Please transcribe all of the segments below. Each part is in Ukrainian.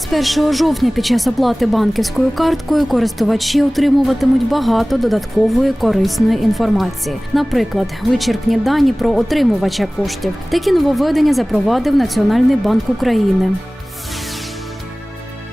З 1 жовтня під час оплати банківською карткою користувачі отримуватимуть багато додаткової корисної інформації. Наприклад, вичерпні дані про отримувача коштів. Такі нововведення запровадив Національний банк України.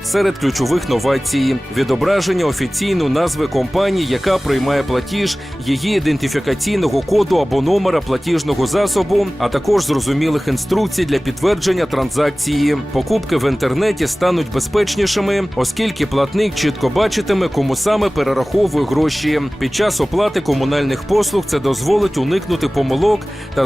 Серед ключових новацій відображення офіційної назви компанії, яка приймає платіж, її ідентифікаційного коду або номера платіжного засобу, а також зрозумілих інструкцій для підтвердження транзакції. Покупки в інтернеті стануть безпечнішими, оскільки платник чітко бачитиме, кому саме перераховує гроші. Під час оплати комунальних послуг це дозволить уникнути помилок та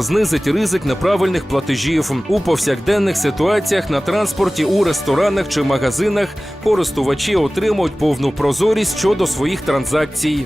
знизить ризик неправильних платежів у повсякденних ситуаціях на транспорті, у ресторанах чи магазинах. Користувачі отримують повну прозорість щодо своїх транзакцій.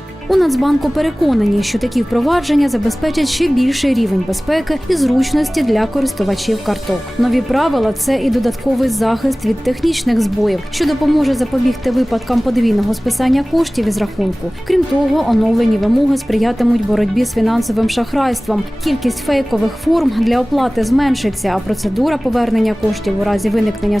У Нацбанку переконані, що такі впровадження забезпечать ще більший рівень безпеки і зручності для користувачів карток. Нові правила це і додатковий захист від технічних збоїв, що допоможе запобігти випадкам подвійного списання коштів із рахунку. Крім того, оновлені вимоги сприятимуть боротьбі з фінансовим шахрайством. Кількість фейкових форм для оплати зменшиться, а процедура повернення коштів у разі виникнення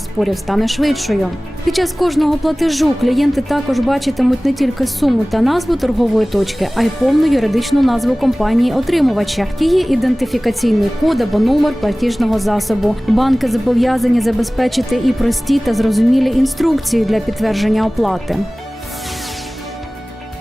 спорів стане швидшою. Під час кожного платежу клієнти також бачитимуть не тільки суму та назву торгової точки, а й повну юридичну назву компанії отримувача, її ідентифікаційний код або номер платіжного засобу. Банки зобов'язані забезпечити і прості та зрозумілі інструкції для підтвердження оплати.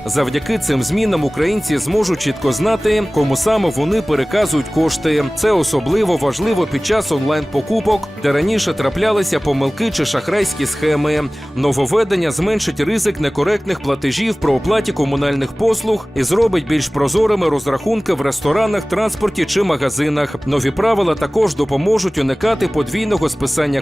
Завдяки цим змінам українці зможуть чітко знати, кому саме вони переказують кошти. Це особливо важливо під час онлайн-покупок, де раніше траплялися помилки чи шахрайські схеми. Нововведення зменшить ризик некоректних платежів про оплаті комунальних послуг і зробить більш прозорими розрахунки в ресторанах, транспорті чи магазинах. Нові правила також допоможуть уникати подвійного списання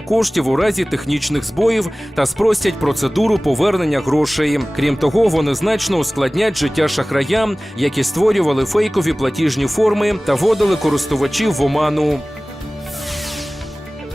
коштів у разі технічних збоїв та спростять процедуру повернення грошей. Крім того, вони значно ускладнять життя шахраям, які створювали фейкові платіжні форми та вводили користувачів в оману.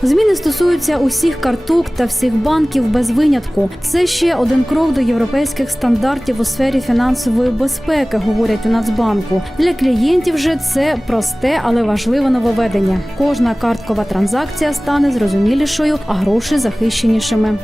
Зміни стосуються усіх карток та всіх банків без винятку. Це ще один крок до європейських стандартів у сфері фінансової безпеки, говорять у Нацбанку. Для клієнтів же це просте, але важливе нововведення. Кожна карткова транзакція стане зрозумілішою, а гроші захищенішими.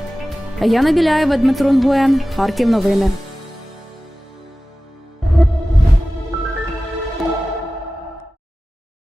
Яна Біляєва, Дмитро Нгуен, Харків. Новини.